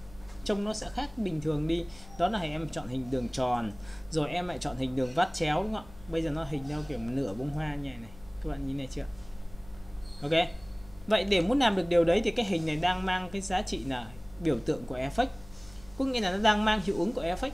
Trông nó sẽ khác bình thường đi. Đó là em chọn hình đường tròn rồi em lại chọn hình đường vắt chéo đúng không ạ? Bây giờ nó hình theo kiểu nửa bông hoa như này này các bạn nhìn này chưa? Ok. Vậy để muốn làm được điều đấy thì cái hình này đang mang cái giá trị là biểu tượng của effect có nghĩa là nó đang mang hiệu ứng của effect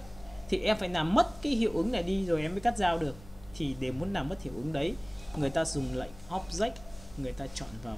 thì em phải làm mất cái hiệu ứng này đi rồi em mới cắt dao được. Thì để muốn làm mất hiệu ứng đấy, người ta dùng lệnh object, người ta chọn vào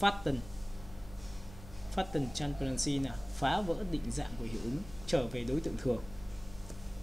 fatten fatten transparency là phá vỡ định dạng của hiệu ứng, trở về đối tượng thường.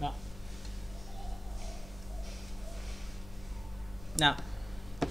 Đó. Nào,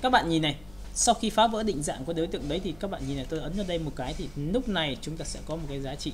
các bạn nhìn này, sau khi phá vỡ định dạng của đối tượng đấy thì các bạn nhìn này, tôi ấn vào đây một cái thì lúc này chúng ta sẽ có một cái giá trị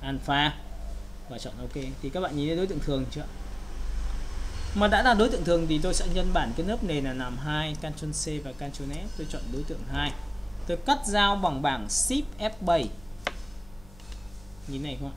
alpha. Và chọn ok. Thì các bạn nhìn thấy đối tượng thường chưa mà đã là đối tượng thường thì tôi sẽ nhân bản cái lớp nền là làm hai, Ctrl C và Ctrl F. Tôi chọn đối tượng 2 tôi cắt dao bằng bảng Shift F7 nhìn này không ạ?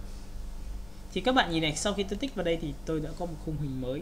Thì các bạn nhìn này, sau khi tôi tích vào đây thì tôi đã có một khung hình mới.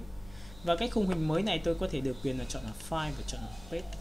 Và cái khung hình mới này tôi có thể được quyền là chọn là file và chọn là page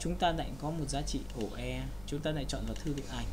chúng ta lại có một giá trị ổ e. Chúng ta lại chọn vào thư viện ảnh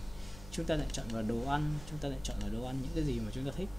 chúng ta lại chọn vào đồ ăn chúng ta lại chọn vào đồ ăn những cái gì mà chúng ta thích.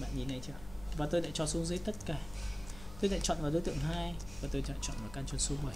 Bạn nhìn này chưa? Và tôi lại cho xuống dưới tất cả. Tôi lại chọn vào đối tượng 2 và tôi chọn chọn vào Ctrl số 7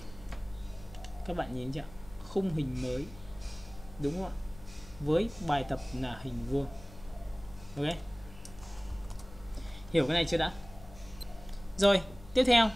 các bạn nhìn chưa? Khung hình mới đúng không ạ? Với bài tập là hình vuông. Ok? Hiểu cái này chưa đã? Rồi tiếp theo.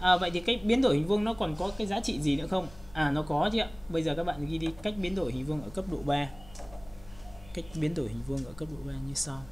À, vậy thì cách biến đổi hình vuông nó còn có cái giá trị gì nữa không? À nó có chứ ạ. Bây giờ các bạn ghi đi cách biến đổi hình vuông ở cấp độ 3 cách biến đổi hình vuông ở cấp độ 3 như sau.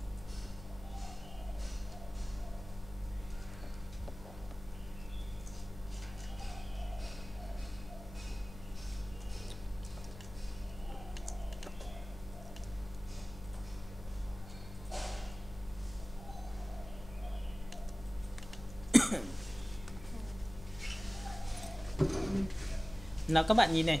Nào các bạn nhìn này.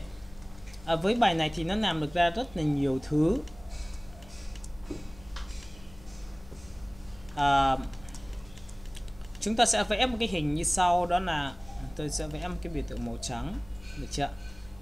À, với bài này thì nó làm được ra rất là nhiều thứ. À, chúng ta sẽ vẽ một cái hình như sau đó là tôi sẽ vẽ một cái biểu tượng màu trắng. Được chưa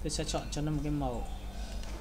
tôi sẽ chọn cho nó một cái màu.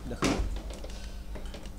Được không?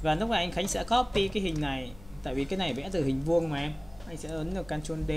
Và lúc này anh Khánh sẽ copy cái hình này. Tại vì cái này vẽ từ hình vuông mà em. Anh sẽ ấn được Ctrl D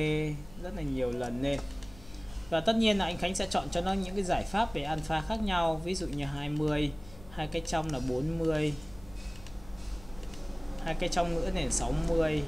rất là nhiều lần lên và tất nhiên là anh Khánh sẽ chọn cho nó những cái giải pháp về alpha khác nhau, ví dụ như 20 hai cái trong là 40 hai cái trong nữa này là 60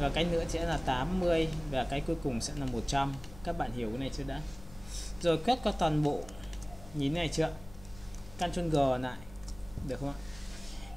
và cái nữa sẽ là 80 và cái cuối cùng sẽ là 100 các bạn hiểu cái này chưa đã? Rồi, quét qua toàn bộ. Nhìn này chưa Ctrl G lại. Được không ạ?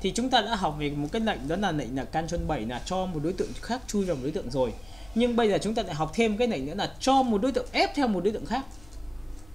Thì chúng ta đã học về một cái lệnh, đó là lệnh là Ctrl 7 là cho một đối tượng khác chui vào một đối tượng rồi nhưng bây giờ chúng ta lại học thêm cái này nữa là cho một đối tượng ép theo một đối tượng khác.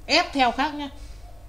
Ép theo khác nhé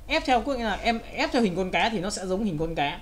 ép theo có nghĩa là em ép theo hình con cá thì nó sẽ giống hình con cá.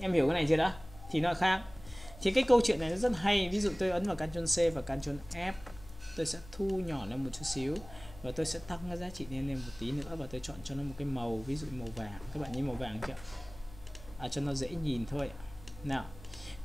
Em hiểu cái này chưa đã? Thì nó khác. Thì cái câu chuyện này nó rất hay. Ví dụ tôi ấn vào Ctrl C và Ctrl F tôi sẽ thu nhỏ lên một chút xíu và tôi sẽ tăng cái giá trị lên lên một tí nữa và tôi chọn cho nó một cái màu ví dụ màu vàng. Các bạn nhìn màu vàng chưa? À, cho nó dễ nhìn thôi. Nào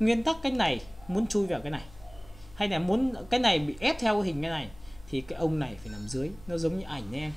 nguyên tắc cái này muốn chui vào cái này hay là muốn cái này bị ép theo hình cái này thì cái ông này phải nằm dưới. Nó giống như ảnh em.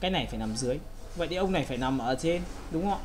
Cái này phải nằm dưới. Vậy thì ông này phải nằm ở trên đúng không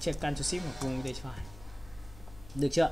check Ctrl Shift hoặc vùng đây phải được chưa?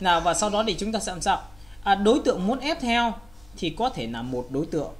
Nào và sau đó thì chúng ta sẽ làm sao? À, đối tượng muốn ép theo thì có thể là một đối tượng.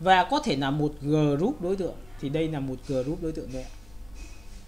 Và có thể là một group đối tượng. Thì đây là một group đối tượng đây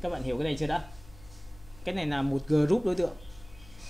các bạn hiểu cái này chưa đã? Cái này là một group đối tượng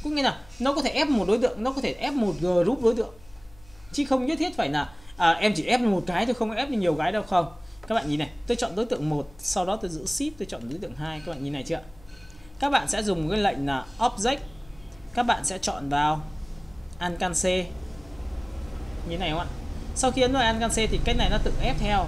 cũng nghĩa là nó có thể ép một đối tượng nó có thể ép một group đối tượng. Chứ không nhất thiết phải là à, em chỉ ép một cái thôi không ép nhiều cái đâu không. Các bạn nhìn này tôi chọn đối tượng một sau đó tôi giữ shift tôi chọn đối tượng hai các bạn nhìn này chưa các bạn sẽ dùng cái lệnh là object các bạn sẽ chọn vào Alcan C. Như này không ạ? Sau khi ấn vào Alcan C thì cái này nó tự ép theo.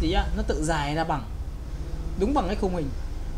Thì nó tự dài ra bằng đúng bằng cái khung hình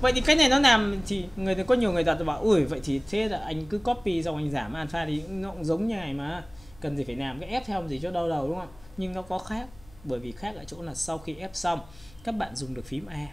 vậy thì cái này nó làm thì người có nhiều người đặt bảo ủi vậy thì thế là anh cứ copy xong anh giảm alpha thì nó cũng giống như này mà. Cần gì phải làm cái ép theo gì cho đau đầu đúng không nhưng nó có khác bởi vì khác ở chỗ là sau khi ép xong các bạn dùng được phím A.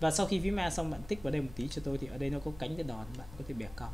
Và sau khi phím A xong bạn tích vào đây một tí cho tôi thì ở đây nó có cánh cái đòn bạn có thể bẻ cong.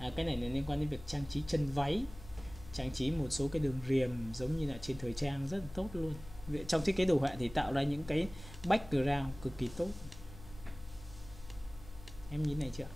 À, cái này là liên quan đến việc trang trí chân váy trang trí một số cái đường riềm giống như là trên thời trang rất là tốt luôn trong thiết kế đồ họa thì tạo ra những cái background cực kỳ tốt. Em nhìn này chưa?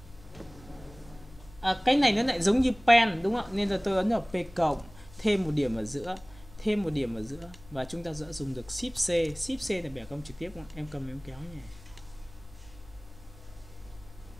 À, cái này nó lại giống như pen đúng không? Nên là tôi ấn vào p cộng thêm một điểm ở giữa thêm một điểm ở giữa và chúng ta sẽ dùng được shift C. Shift C là bẻ cong trực tiếp không? em cầm em kéo nhỉ?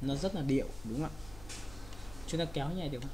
Nó rất là điệu đúng không ạ? Chúng ta kéo nhảy được không?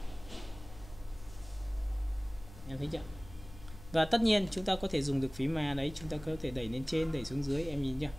Em thấy chưa? Và tất nhiên chúng ta có thể dùng được phím mà. Đấy chúng ta có thể đẩy lên trên đẩy xuống dưới em nhìn nhá.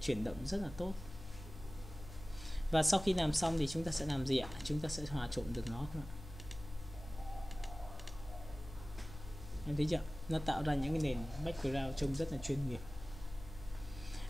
Chuyển động rất là tốt. Và sau khi làm xong thì chúng ta sẽ làm gì ạ? Chúng ta sẽ hòa trộn được nó không ạ. Em thấy chưa? Nó tạo ra những cái nền background trông rất là chuyên nghiệp.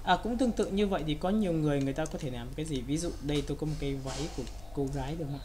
À, cũng tương tự như vậy thì có nhiều người người ta có thể làm cái gì? Ví dụ đây tôi có một cái váy của cô gái được không ạ?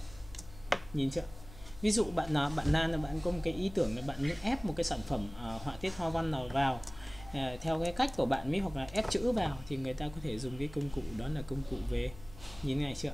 Nhìn chưa? Ví dụ bạn nào bạn nan là bạn có một cái ý tưởng là bạn muốn ép một cái sản phẩm uh, họa tiết hoa văn nào vào uh, theo cái cách của bạn mới hoặc là ép chữ vào thì người ta có thể dùng cái công cụ đó là công cụ về nhìn này chưa?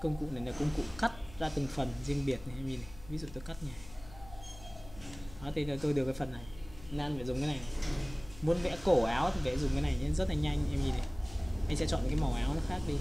Công cụ này là công cụ cắt ra từng phần riêng biệt này em nhìn này? Ví dụ tôi cắt nhỉ đó thì tôi được cái phần này. Nan phải dùng cái này muốn vẽ cổ áo thì vẽ dùng cái này nên rất là nhanh em nhìn này. Anh sẽ chọn cái màu áo nó khác đi.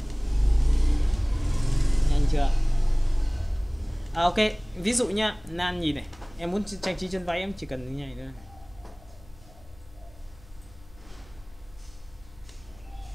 Nhanh chưa? À, ok ví dụ nha nan nhìn này em muốn trang trí chân váy em chỉ cần như này thôi.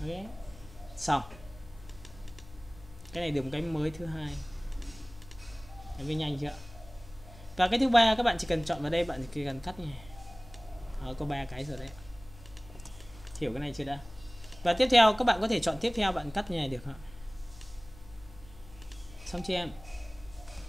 Ok xong. Cái này được một cái mới thứ hai. Em thấy nhanh chưa? Và cái thứ ba các bạn chỉ cần chọn vào đây bạn chỉ cần cắt nhỉ à, ờ, có ba cái rồi đấy. Hiểu cái này chưa đã? Và tiếp theo các bạn có thể chọn tiếp theo bạn cắt như này được ạ. Xong chưa em?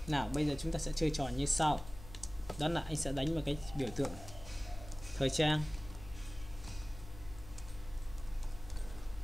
Nào bây giờ chúng ta sẽ chơi trò như sau. Đó là anh sẽ đánh vào cái biểu tượng thời trang.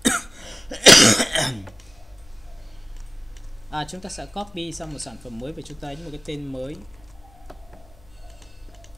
À, chúng ta sẽ copy sang một sản phẩm mới và chúng ta đánh một cái tên mới.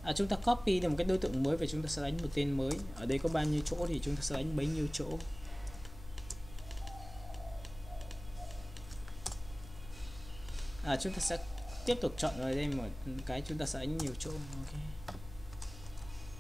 À, chúng ta copy được một cái đối tượng mới và chúng ta sẽ đánh một tên mới. Ở đây có bao nhiêu chỗ thì chúng ta sẽ đánh bấy nhiêu chỗ. À, chúng ta sẽ tiếp tục chọn vào đây một cái chúng ta sẽ đánh nhiều chỗ. Ok.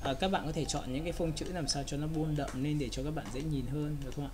À, các bạn có thể chọn những cái phông chữ làm sao cho nó buôn đậm lên để cho các bạn dễ nhìn hơn được không ạ?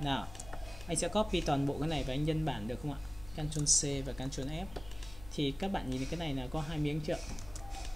Nào anh sẽ copy toàn bộ cái này và anh nhân bản được không ạ? Ctrl C và Ctrl F. Thì các bạn nhìn cái này là có hai miếng chưa?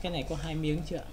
Cái này có hai miếng chưa?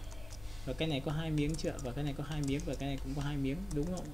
Và cái này có hai miếng chưa? Và cái này có hai miếng và cái này cũng có hai miếng đúng không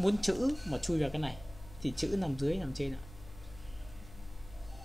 muốn chữ mà chui vào cái này thì chữ nằm dưới nằm trên ạ.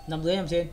Nằm dưới nằm trên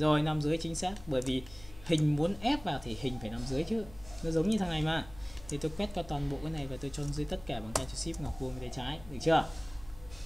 rồi nằm dưới chính xác. Bởi vì hình muốn ép vào thì hình phải nằm dưới chứ. Nó giống như thằng này mà. Thì tôi quét qua toàn bộ cái này và tôi chôn dưới tất cả bằng tay ship, ngọc vuông tay trái. Được chưa?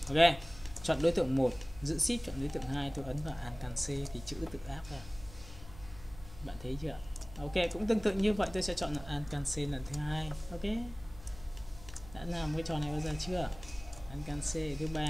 Ok. Chọn đối tượng 1 giữ ship. Chọn đối tượng 2 tôi ấn vào Alt C thì chữ tự áp ra bạn thấy chưa? Ok, cũng tương tự như vậy, tôi sẽ chọn Alt C lần thứ hai. Ok. Đã làm cái trò này bao giờ chưa? Alt C, thứ ba.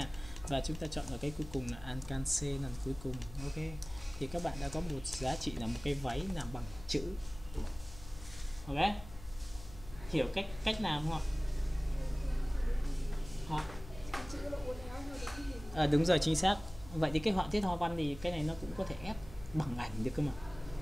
Và chúng ta chọn ở cái cuối cùng là Alt C lần cuối cùng. Ok thì các bạn đã có một giá trị là một cái váy làm bằng chữ. Ok? Hiểu cách cách làm không ạ? À, đúng rồi chính xác. Vậy thì cái họa tiết hoa văn thì cái này nó cũng có thể ép bằng ảnh được cơ mà.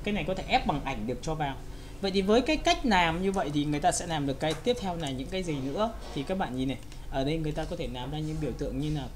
Cái này có thể ép bằng ảnh được cho vào. Vậy thì với cái cách làm như vậy thì người ta sẽ làm được cái tiếp theo là những cái gì nữa? Thì các bạn nhìn này ở đây người ta có thể làm ra những biểu tượng như là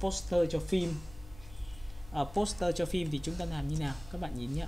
poster cho phim ở poster cho phim thì chúng ta làm như nào? Các bạn nhìn nhé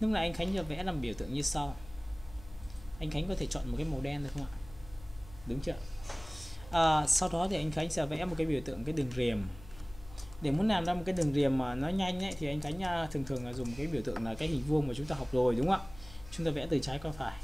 lúc này anh Khánh cho vẽ làm biểu tượng như sau. Anh Khánh có thể chọn một cái màu đen được không ạ? Đúng chưa? À, sau đó thì anh Khánh sẽ vẽ một cái biểu tượng cái đường rìm để muốn làm ra một cái đường rìm mà nó nhanh ấy, thì anh Khánh à, thường thường là dùng cái biểu tượng là cái hình vuông mà chúng ta học rồi đúng không ạ? Chúng ta vẽ từ trái qua phải.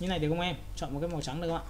Như này được không em? Chọn một cái màu trắng được không ạ?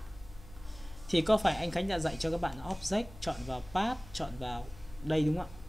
Thì có phải anh Khánh đã dạy cho các bạn object chọn vào path chọn vào đây đúng không ạ?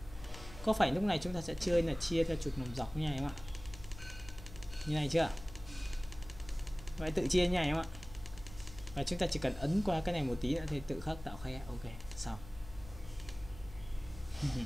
Có phải lúc này chúng ta sẽ chơi là chia theo trục nằm dọc như này không ạ? Như này chưa vậy tự chia như này không ạ? Và chúng ta chỉ cần ấn qua cái này một tí nữa thì tự khắc tạo khe. Ok xong.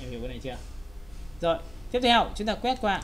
Em hiểu cái này chưa? Rồi tiếp theo chúng ta quét qua.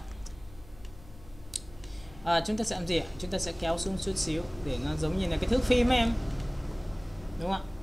À, chúng ta sẽ làm gì chúng ta sẽ kéo xuống chút xíu để nó giống như là cái thước phim em. Đúng không ạ?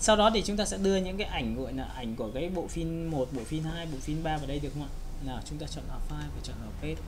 Sau đó thì chúng ta sẽ đưa những cái ảnh gọi là ảnh của cái bộ phim 1 bộ phim 2 bộ phim 3 vào đây được không ạ? Nào, chúng ta chọn vào file và chọn vào page.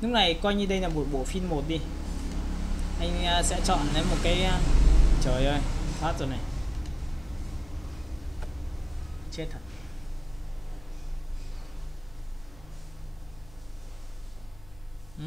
Lúc này coi như đây là một bộ phim 1 đi. Anh à, sẽ chọn lấy một cái à, trời ơi, thoát rồi này. Chết thật. Ừ?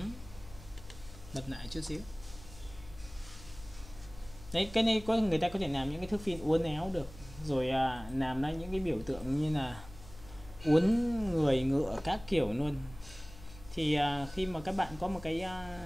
bật lại chút xíu đấy cái này có người ta có thể làm những cái thước phim uốn éo được. Rồi à, làm ra những cái biểu tượng như là uốn người ngựa các kiểu luôn. Thì à, khi mà các bạn có một cái à,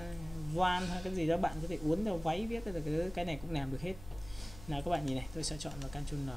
van hay cái gì đó bạn có thể uốn theo váy viết được cái, cái này cũng làm được hết. Nào các bạn nhìn này tôi sẽ chọn vào Ctrl N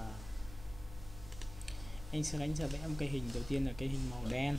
anh sẽ đánh sẽ vẽ một cái hình. Đầu tiên là cái hình màu đen.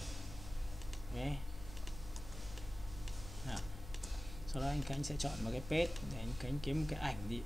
Đấy. sau đó anh Khánh sẽ chọn vào cái page để anh Khánh kiếm một cái ảnh đi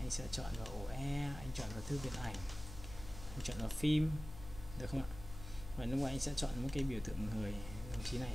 anh sẽ chọn vào ổ E anh chọn vào thư viện ảnh anh chọn vào phim được không ạ? Và lúc này anh sẽ chọn một cái biểu tượng người đồng chí này.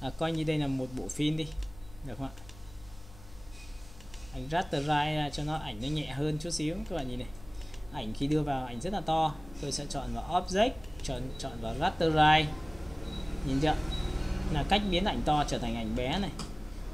À, coi như đây là một bộ phim đi được không ạ? Anh rasterize cho nó ảnh nó nhẹ hơn chút xíu các bạn nhìn này. Ảnh khi đưa vào ảnh rất là to. Tôi sẽ chọn vào object chọn chọn vào rasterize nhìn chưa? Là cách biến ảnh to trở thành ảnh bé này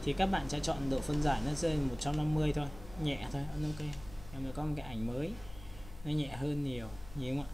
thì các bạn sẽ chọn độ phân giải nó rơi 150 thôi nhẹ thôi ok. Em có một cái ảnh mới nó nhẹ hơn nhiều nhiều không ạ?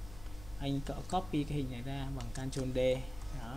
Anh cỡ copy cái hình này ra bằng Ctrl D đó.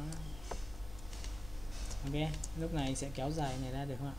Ok lúc này anh sẽ kéo dài này ra được không ạ?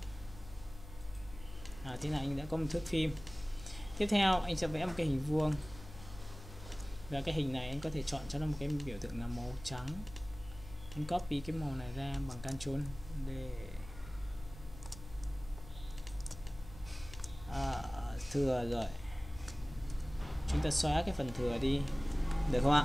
À, thế là anh đã có một thước phim. Tiếp theo anh sẽ vẽ một cái hình vuông. Và cái hình này anh có thể chọn cho nó một cái biểu tượng là màu trắng. Anh copy cái màu này ra bằng Ctrl D. à, thừa rồi. Chúng ta xóa cái phần thừa đi. Được không ạ?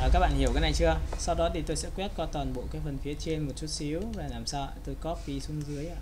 À, các bạn hiểu cái này chưa? Sau đó thì tôi sẽ quét qua toàn bộ cái phần phía trên một chút xíu và làm sao tôi copy xuống dưới ạ.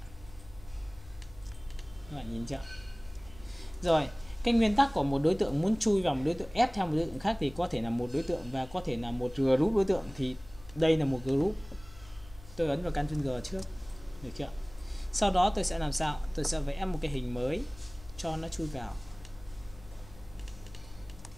Các bạn nhìn chưa? Rồi cái nguyên tắc của một đối tượng muốn chui vào một đối tượng ép theo một đối tượng khác thì có thể là một đối tượng và có thể là một group đối tượng thì đây là một group. Tôi ấn vào Ctrl G trước. Được chưa? Sau đó tôi sẽ làm sao? Tôi sẽ vẽ một cái hình mới cho nó chui vào.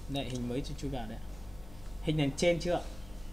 Đây, hình mới cho chui vào đấy hình này trên chưa?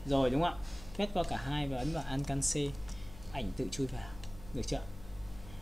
Rồi, đúng không ạ? Quét qua cả hai và ấn vào Alt C. Ảnh tự chui vào. Được chưa?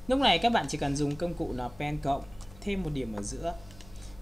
Lúc này các bạn chỉ cần dùng công cụ là pen cộng, thêm một điểm ở giữa,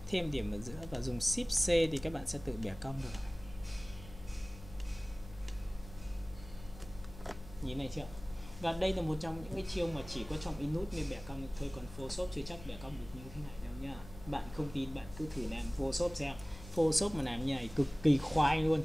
thêm điểm ở giữa và dùng shift C thì các bạn sẽ tự bẻ cong được nhìn này chưa? Và đây là một trong những cái chiêu mà chỉ có trong Inut mới bẻ cong thôi, còn Photoshop chưa chắc bẻ cong được như thế này đâu nha. Bạn không tin, bạn cứ thử làm Photoshop xem. Photoshop mà làm như này cực kỳ khoai luôn.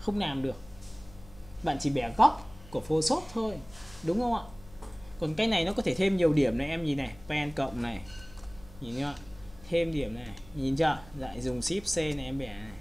Không làm được. Bạn chỉ bẻ góc của Photoshop thôi, đúng không ạ? Còn cái này nó có thể thêm nhiều điểm này, em nhìn này, pen cộng này. Nhìn chưa? Thêm điểm này, nhìn chưa? Lại dùng ship C này em bẻ này.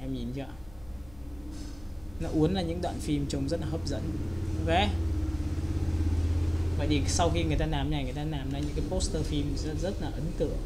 Em nhìn chưa? Nó uốn là những đoạn phim trông rất là hấp dẫn. Ok? Vậy thì sau khi người ta làm này người ta làm ra những cái poster phim rất, rất là ấn tượng.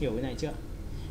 Hiểu cái này chưa?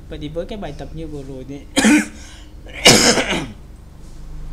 Vậy thì với cái bài tập như vừa rồi thì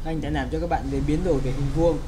anh đã làm cho các bạn về biến đổi về hình vuông.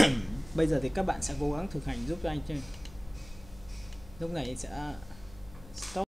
Bây giờ thì các bạn sẽ cố gắng thực hành giúp cho anh chơi. Lúc này sẽ stop.